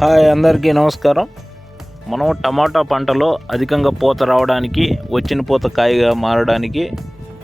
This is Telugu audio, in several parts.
హాయ్ అందరికీ నమస్కారం. మనం టమాటా పంటలో అధికంగా పూత రావడానికి వచ్చిన పూత కాయగా మారడానికి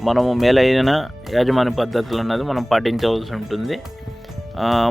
మనము మేలైన యాజమాన్య పద్ధతులు అన్నది మనం పాటించవలసి ఉంటుంది.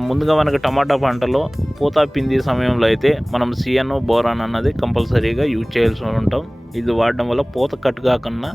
ముందుగా మనకు టమాటా పంటలో పూత పిండి సమయంలో అయితే మనం సిఎన్ బోరాన్ అన్నది కంపల్సరీగా యూజ్ చేయాల్సి ఉంటాం. ఇది వాడడం వల్ల పూత కట్ కాకుండా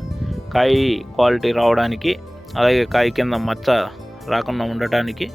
కాయ క్వాలిటీ రావడానికి అలాగే కాయ కింద మచ్చ రాకుండా ఉండటానికి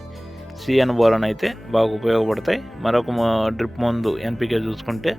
సిఎన్ బోరాన్ అయితే బాగా ఉపయోగపడతాయి. మరొక డ్రిప్ మందు ఎన్పికే చూసుకుంటే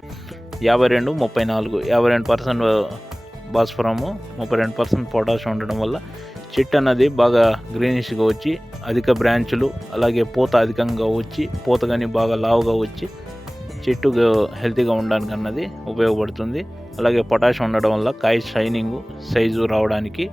యాభై రెండు ముప్పై నాలుగు యాభై రెండు పర్సెంట్ భాస్వరము ముప్పై రెండు పర్సెంట్ పొటాష్ ఉండడం వల్ల చెట్టు అన్నది బాగా గ్రీనిష్గా వచ్చి అధిక బ్రాంచులు అలాగే పూత అధికంగా వచ్చి పూత కానీ బాగా లావుగా వచ్చి చెట్టు హెల్తీగా ఉండడానికి అన్నది ఉపయోగపడుతుంది. అలాగే పొటాష్ ఉండడం వల్ల కాయ షైనింగ్ సైజు రావడానికి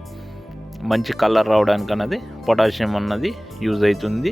మంచి కలర్ రావడానికి అన్నది పొటాషియం అన్నది యూజ్ అవుతుంది.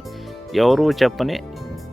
ఎవరు చెప్పని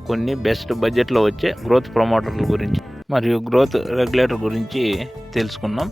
కొన్ని బెస్ట్ బడ్జెట్లో వచ్చే గ్రోత్ ప్రమోటర్ల గురించి మరియు గ్రోత్ రెగ్యులేటర్ గురించి తెలుసుకున్నాం.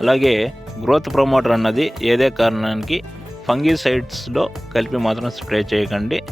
అలాగే గ్రోత్ ప్రమోటర్ అన్నది ఏదే కారణానికి ఫంగిసైడ్స్లో కలిపి మాత్రం స్ప్రే చేయకండి.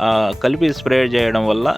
ఆ, కలిపి స్ప్రే చేయడం వల్ల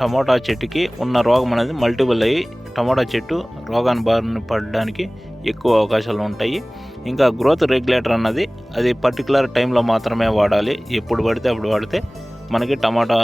టమోటా చెట్టుకి ఉన్న రోగం అనేది మల్టిపుల్ అయ్యి టమోటా చెట్టు రోగాన్ని బారిన పడడానికి ఎక్కువ అవకాశాలు ఉంటాయి. ఇంకా గ్రోత్ రెగ్యులేటర్ అన్నది అది పర్టికులర్ టైంలో మాత్రమే వాడాలి. ఎప్పుడు పడితే అప్పుడు వాడితే మనకి టమాటా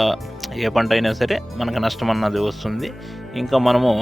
ఏ పంట అయినా సరే మనకు నష్టం అన్నది వస్తుంది. ఇంకా మనము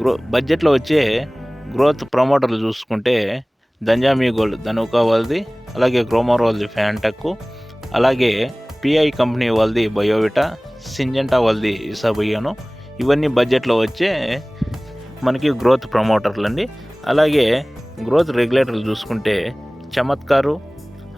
గ్రో బడ్జెట్లో వచ్చే గ్రోత్ ప్రమోటర్లు చూసుకుంటే దంజామీ గోల్డ్ ధనుకా వాళ్ళది అలాగే గ్రోమర్ వాళ్ళది ఫ్యాంటక్ అలాగే పిఐ కంపెనీ వాళ్ళది బయోవిటా సింజెంటా వాళ్ళది ఇసాబయ్యాను ఇవన్నీ బడ్జెట్లో వచ్చే మనకి గ్రోత్ ప్రమోటర్లు అండి అలాగే గ్రోత్ రెగ్యులేటర్లు చూసుకుంటే చమత్కారు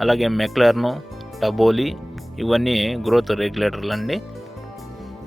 అలాగే మెక్లర్ను టబోలి ఇవన్నీ గ్రోత్ రెగ్యులేటర్లు అండి.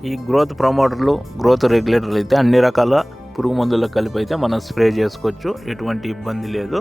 ఈ గ్రోత్ ప్రమోటర్లు గ్రోత్ రెగ్యులేటర్లు అయితే అన్ని రకాల పురుగు మందుల కలిపి అయితే మనం స్ప్రే చేసుకోవచ్చు. ఎటువంటి ఇబ్బంది లేదు.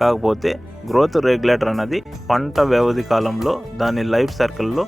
కాకపోతే గ్రోత్ రెగ్యులేటర్ అనేది పంట వ్యవధి కాలంలో దాని లైఫ్ సర్కిల్లో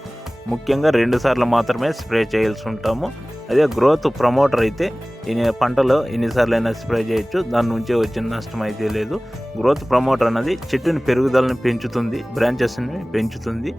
ముఖ్యంగా రెండు సార్లు మాత్రమే స్ప్రే చేయాల్సి ఉంటాము. అదే గ్రోత్ ప్రమోటర్ అయితే ఈ పంటలో ఎన్నిసార్లు అయినా స్ప్రే చేయొచ్చు. దాని నుంచే వచ్చిన నష్టం అయితే లేదు. గ్రోత్ ప్రమోటర్ అనేది చెట్టుని పెరుగుదలను పెంచుతుంది బ్రాంచెస్ని పెంచుతుంది.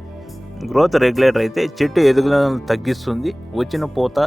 గ్రోత్ రెగ్యులేటర్ అయితే చెట్టు ఎదుగుదలను తగ్గిస్తుంది. వచ్చిన పూత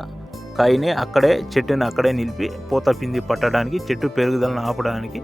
కాయని అక్కడే చెట్టుని అక్కడే నిలిపి పూత పిండి పట్టడానికి చెట్టు పెరుగుదలను ఆపడానికి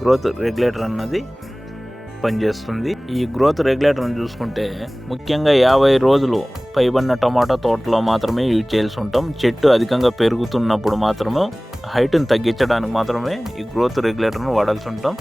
గ్రోత్ రెగ్యులేటర్ అన్నది పనిచేస్తుంది. ఈ గ్రోత్ రెగ్యులేటర్ని చూసుకుంటే ముఖ్యంగా యాభై రోజులు పైబడిన టమాటా తోటలో మాత్రమే యూజ్ చేయాల్సి ఉంటాం. చెట్టు అధికంగా పెరుగుతున్నప్పుడు మాత్రమే హైట్ని తగ్గించడానికి మాత్రమే ఈ గ్రోత్ రెగ్యులేటర్ను వాడాల్సి ఉంటాం.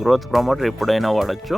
గ్రోత్ ప్రమోటర్ ఎప్పుడైనా వాడచ్చు.